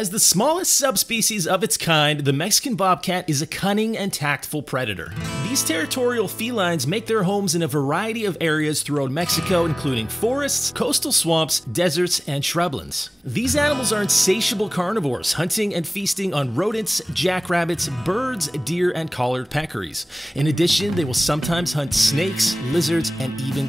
As the smallest subspecies of its kind, the Mexican bobcat is a cunning and tactful predator. These territorial felines make their homes in a variety of areas throughout Mexico, including forests, coastal swamps, deserts, and shrublands. These animals are insatiable carnivores, hunting and feasting on rodents, jackrabbits, birds, deer, and collared peccaries. In addition, they will sometimes hunt snakes, lizards, and even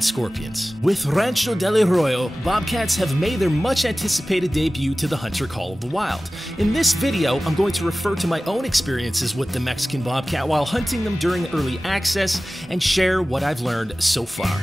scorpions. With Rancho del Arroyo, bobcats have made their much anticipated debut to the hunter call of the wild. In this video, I'm going to refer to my own experiences with the Mexican bobcat while hunting them during early access and share what I've learned so far.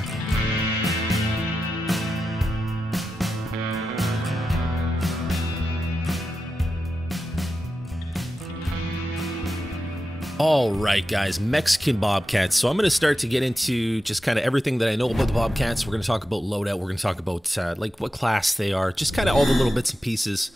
All right, guys, Mexican Bobcats. So I'm going to start to get into just kind of everything that I know about the Bobcats. We're going to talk about loadout. We're going to talk about uh, like what class they are, just kind of all the little bits and pieces.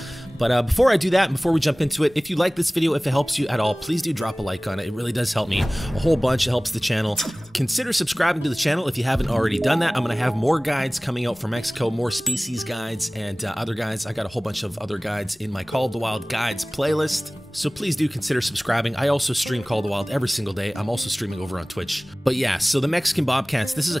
But uh, before I do that, before we jump into it, if you like this video, if it helps you at all, please do drop a like on it. It really does help me a whole bunch. It helps the channel. Consider subscribing to the channel if you haven't already done that. I'm going to have more guides coming out for Mexico, more species guides and uh, other guides. I got a whole bunch of other guides in my Call of the Wild guides playlist. So please do consider subscribing. I also stream Call of the Wild every single day. I'm also streaming over on Twitch. But yeah, so the Mexican Bobcats, this is a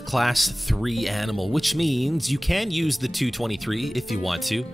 class 3 animal, which means you can use the 223 if you want to.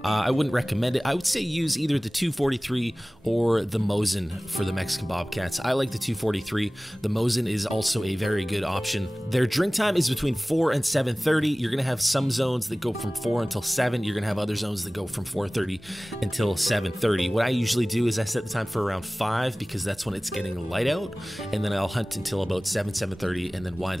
Uh, I wouldn't recommend it. I say use either the 243 or the Mosin for the Mexican Bobcats. I like the 243. The Mosin is also a very good option. Their drink time is between 4 and 7.30. You're going to have some zones that go from 4 until 7. You're going to have other zones that go from 4.30 until 7.30. What I usually do is I set the time for around 5 because that's when it's getting light out. And then I'll hunt until about 7, 7.30 and then wind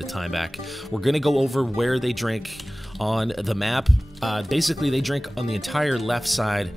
the time back. We're going to go over where they drink on the map. Uh, basically, they drink on the entire left side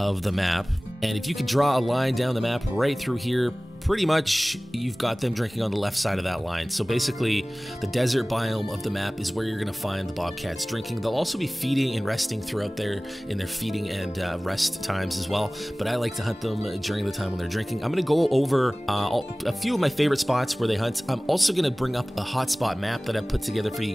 of the map. And if you could draw a line down the map right through here, pretty much you've got them drinking on the left side of that line. So basically, the desert biome of the map is where you're going to find the bobcats drinking. They'll also be feeding and resting throughout there in their feeding and uh, rest times as well. But I like to hunt them during the time when they're drinking. I'm going to go over uh, a few of my favorite spots where they hunt. I'm also going to bring up a hotspot map that I've put together for you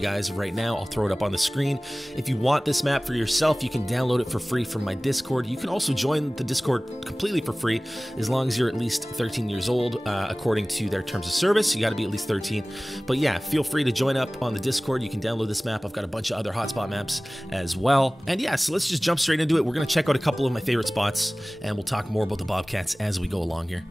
guys right now. I'll throw it up on the screen. If you want this map for yourself, you can download it for free from my Discord. You can also join the Discord completely for free as long as you're at least 13 years old uh, according to their terms of service. You got to be at least 13. But yeah, feel free to join up on the Discord. You can download this map. I've got a bunch of other hotspot maps as well. And yeah, so let's just jump straight into it. We're going to check out a couple of my favorite spots and we'll talk more about the Bobcats as we go along here.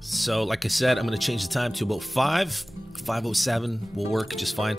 So like I said, I'm going to change the time to about 5. 507 will work just fine.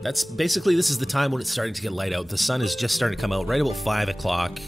That's basically, this is the time when it's starting to get light out. The sun is just starting to come out right about 5 o'clock.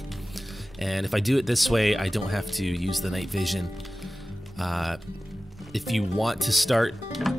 And if I do it this way, I don't have to use the night vision. Uh, if you want to start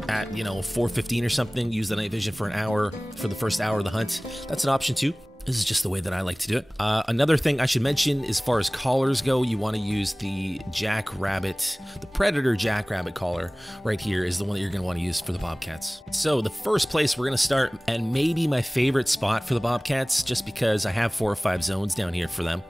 at, you know, 4.15 or something, use the night vision for an hour for the first hour of the hunt. That's an option too. This is just the way that I like to do it. Uh, another thing I should mention as far as callers go, you want to use the Jackrabbit, the Predator Jackrabbit caller right here is the one that you're going to want to use for the Bobcats. So the first place we're going to start, and maybe my favorite spot for the Bobcats, just because I have four or five zones down here for them.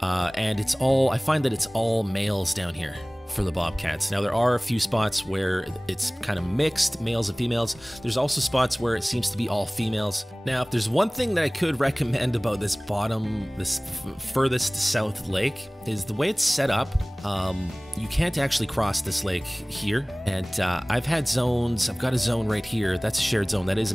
Uh, and it's all, I find that it's all males down here for the Bobcats. Now, there are a few spots where it's kind of mixed, males and females. There's also spots where it seems to be all females. Now, if there's one thing that I could recommend about this bottom, this furthest south lake, is the way it's set up. Um, you can't actually cross this lake here. And uh, I've had zones, I've got a zone right here. That's a shared zone. That is a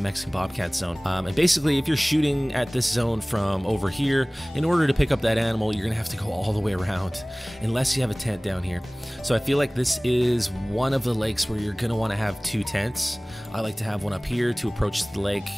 Mexican Bobcat zone. Um, and basically, if you're shooting at this zone from over here, in order to pick up that animal, you're going to have to go all the way around, unless you have a tent down here. So I feel like this is one of the lakes where you're going to want to have two tents. I like to have one up here to approach the lake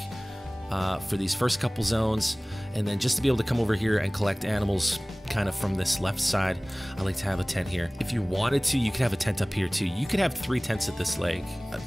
uh, for these first couple zones, and then just to be able to come over here and collect animals kind of from this left side, I like to have a tent here. If you wanted to, you could have a tent up here too. You could have three tents at this lake.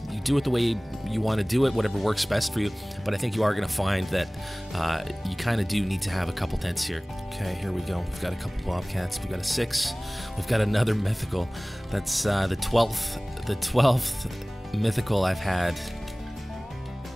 You do it the way you want to do it, whatever works best for you, but I think you are going to find that uh, you kind of do need to have a couple tents here. Okay, here we go. We've got a couple bobcats. We've got a six. We've got another mythical. That's uh, the 12th, the 12th mythical I've had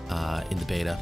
uh, in the beta.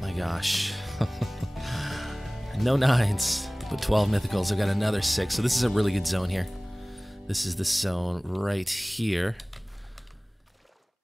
My gosh. no nines, but 12 mythicals. I've got another six. So this is a really good zone here. This is the zone right here.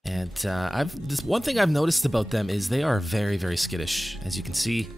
And uh, I've this one thing I've noticed about them is they are very, very skittish. As you can see,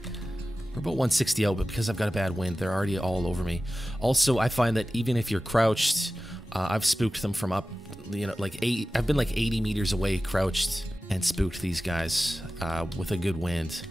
We're about 160 out, but because I've got a bad wind, they're already all over me. Also, I find that even if you're crouched, uh, I've spooked them from up, you know, like eight. I've been like 80 meters away, crouched, and spooked these guys uh, with a good wind.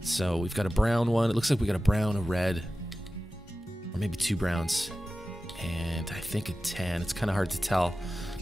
So we've got a brown one. It looks like we got a brown, a red, or maybe two browns, and I think a 10. It's kind of hard to tell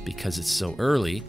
because it's so early.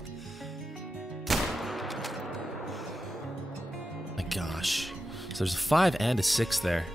My gosh. So there's a 5 and a 6 there.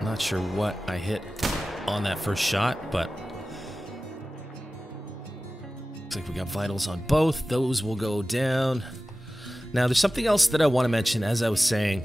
Not sure what I hit on that first shot, but looks like we got vitals on both. Those will go down. Now, there's something else that I want to mention. As I was saying,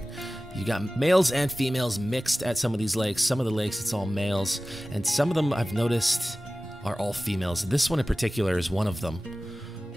you got males and females mixed at some of these lakes. Some of the lakes, it's all males. And some of them I've noticed are all females. This one in particular is one of them.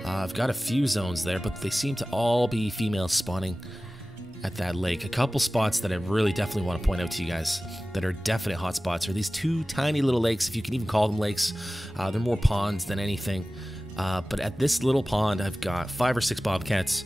Uh, I've got a few zones there, but they seem to all be females spawning at that lake. A couple spots that I really definitely want to point out to you guys that are definite hot spots are these two tiny little lakes, if you can even call them lakes. Uh, they're more ponds than anything. Uh, but at this little pond, I've got five or six bobcats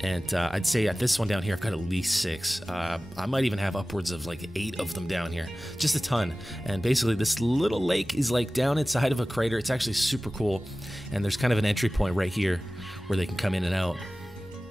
and uh, I'd say at this one down here, I've got at least six. Uh, I might even have upwards of like eight of them down here. Just a ton. And basically, this little lake is like down inside of a crater. It's actually super cool. And there's kind of an entry point right here where they can come in and out.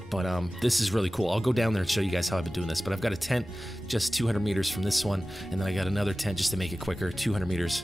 But um, this is really cool. I'll go down there and show you guys how I've been doing this. But I've got a tent just 200 meters from this one. And then I got another tent just to make it quicker, 200 meters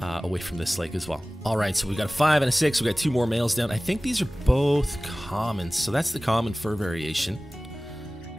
uh, away from this lake as well. All right, so we got a five and a six. We got two more males down. I think these are both common. So that's the common fur variation.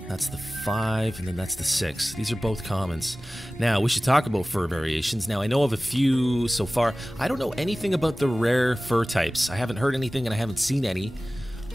That's the five, and then that's the six. These are both commons. Now, we should talk about fur variations. Now, I know of a few so far. I don't know anything about the rare fur types. I haven't heard anything, and I haven't seen any.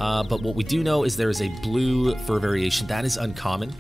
Uh, but what we do know is there is a blue fur variation. That is uncommon.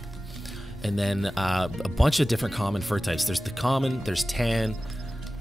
And then uh, a bunch of different common fur types. There's the common, there's tan,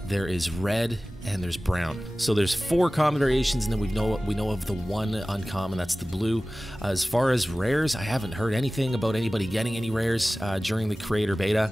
there is red and there's brown. So there's four common variations, and then we know we know of the one uncommon. That's the blue. Uh, as far as rares, I haven't heard anything about anybody getting any rares uh, during the creator beta.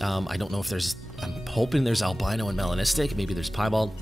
Um, I don't know if there's. I'm hoping there's albino and melanistic. Maybe there's piebald,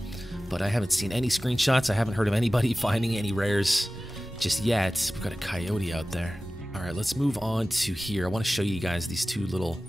but I haven't seen any screenshots. I haven't heard of anybody finding any rares just yet. We've got a coyote out there. All right, let's move on to here. I want to show you guys these two little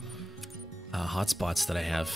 uh, hotspots that I have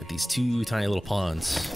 at these two tiny little ponds.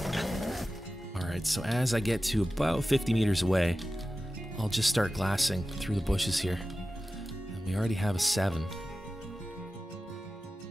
Alright, so as I get to about 50 meters away, I'll just start glassing through the bushes here. And we already have a 7.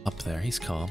Up there, he's calm.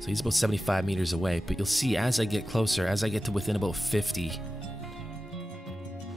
So he's about 75 meters away, but you'll see as I get closer, as I get to within about 50,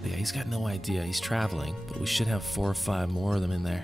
yeah, he's got no idea. He's traveling, but we should have four or five more of them in there.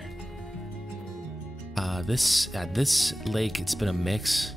Uh, this at this lake, it's been a mix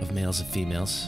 of males and females.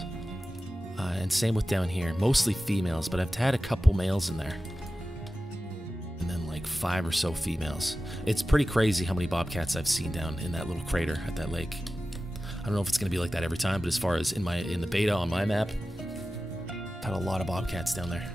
Uh, and same with down here, mostly females, but I've had a couple males in there. And then like five or so females. It's pretty crazy how many bobcats I've seen down in that little crater at that lake. I don't know if it's going to be like that every time, but as far as in my in the beta on my map, I've had a lot of bobcats down there.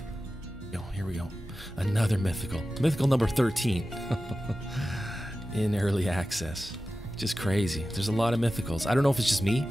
Yo, here we go. Another mythical. Mythical number 13 in early access. Just crazy. There's a lot of mythicals. I don't know if it's just me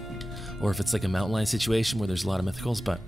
or if it's like a mountain lion situation where there's a lot of mythicals, but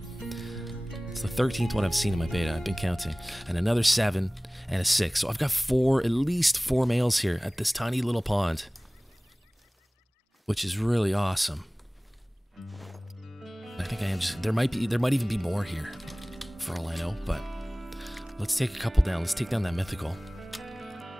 it's the 13th one I've seen in my beta. I've been counting. And another seven and a six. So I've got four, at least four males here at this tiny little pond, which is really awesome. I think I am just, there might be, there might even be more here for all I know, but let's take a couple down. Let's take down that mythical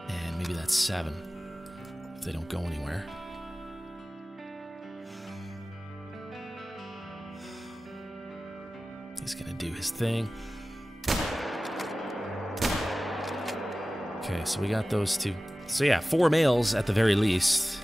and maybe that's seven if they don't go anywhere. He's gonna do his thing. Okay, so we got those two. So yeah, four males at the very least.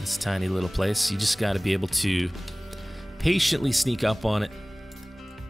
This tiny little place. You just gotta be able to patiently sneak up on it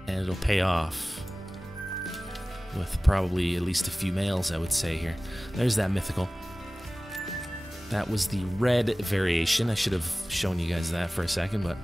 and it'll pay off. With probably at least a few males, I would say here. There's that mythical. That was the red variation. I should have shown you guys that for a second, but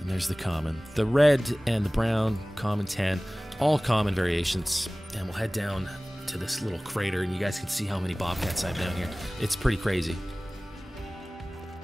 and there's the common. The red and the brown, common 10, all common variations. And we'll head down to this little crater and you guys can see how many bobcats I have down here. It's pretty crazy.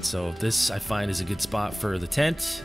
So this I find is a good spot for the tent.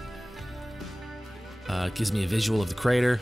Uh, it gives me a visual of the crater.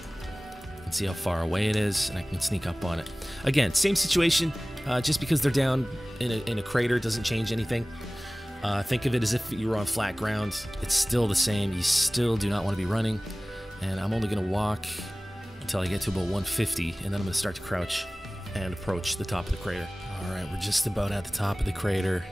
and see how far away it is and I can sneak up on it. Again, same situation. Uh, just because they're down in a, in a crater doesn't change anything. Uh, think of it as if you were on flat ground. It's still the same. You still do not want to be running. And I'm only going to walk until I get to about 150, and then I'm going to start to crouch and approach the top of the crater. All right, we're just about at the top of the crater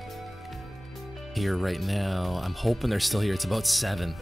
here right now. I'm hoping they're still here. It's about 7.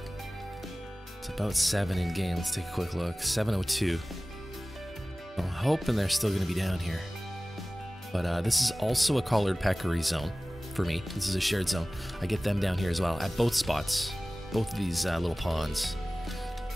It's about 7 in game. Let's take a quick look. 702. I'm hoping they're still going to be down here. But uh, this is also a collared peccary zone for me. This is a shared zone. I get them down here as well at both spots, both of these uh, little ponds.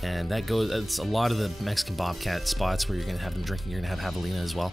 And that goes, it's a lot of the Mexican Bobcat spots where you're going to have them drinking. You're going to have javelina as well.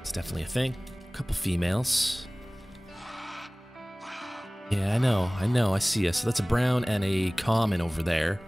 It's definitely a thing. A couple females. Yeah, I know, I know, I see it. So that's a brown and a common over there.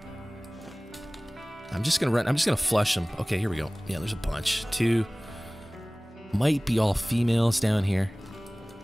I'm just gonna run, I'm just gonna flush them. Okay, here we go. Yeah, there's a bunch. Two. Might be all females down here.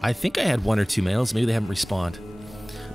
I think I had one or two males. Maybe they haven't respawned.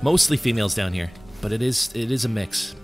Mostly females down here, but it is it is a mix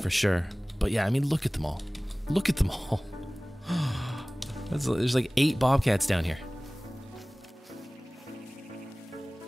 for sure. But yeah, I mean, look at them all. Look at them all. There's like eight bobcats down here.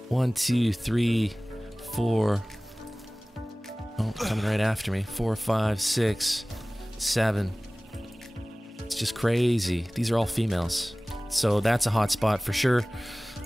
One, two, three, four. Oh, coming right after me. Four, five, six, seven. It's just crazy. These are all females. So that's a hot spot for sure.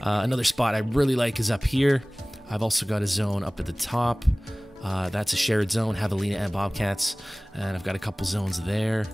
Uh, another spot I really like is up here. I've also got a zone up at the top. Uh, that's a shared zone, Javelina and Bobcats. And I've got a couple zones there.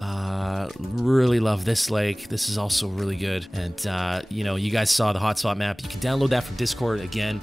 Uh, really love this lake. This is also really good. And, uh, you know, you guys saw the hotspot map. You can download that from Discord again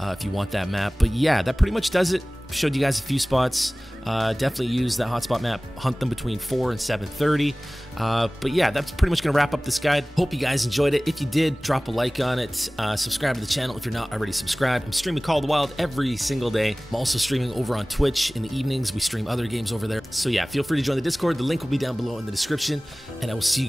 uh, if you want that map. But yeah, that pretty much does it. Showed you guys a few spots. Uh, definitely use that hotspot map. Hunt them between 4 and 7.30. Uh, but yeah, that's pretty much going to wrap up this guide. Hope you guys enjoyed it. If you did, drop a like on it. Uh, subscribe to the channel if you're not already subscribed. I'm streaming Call of the Wild every single day. I'm also streaming over on Twitch in the evenings. We stream other games over there. So yeah, feel free to join the Discord. The link will be down below in the description. And I will see you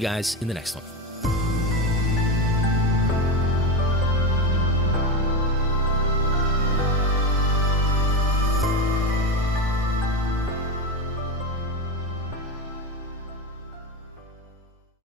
guys in the next one.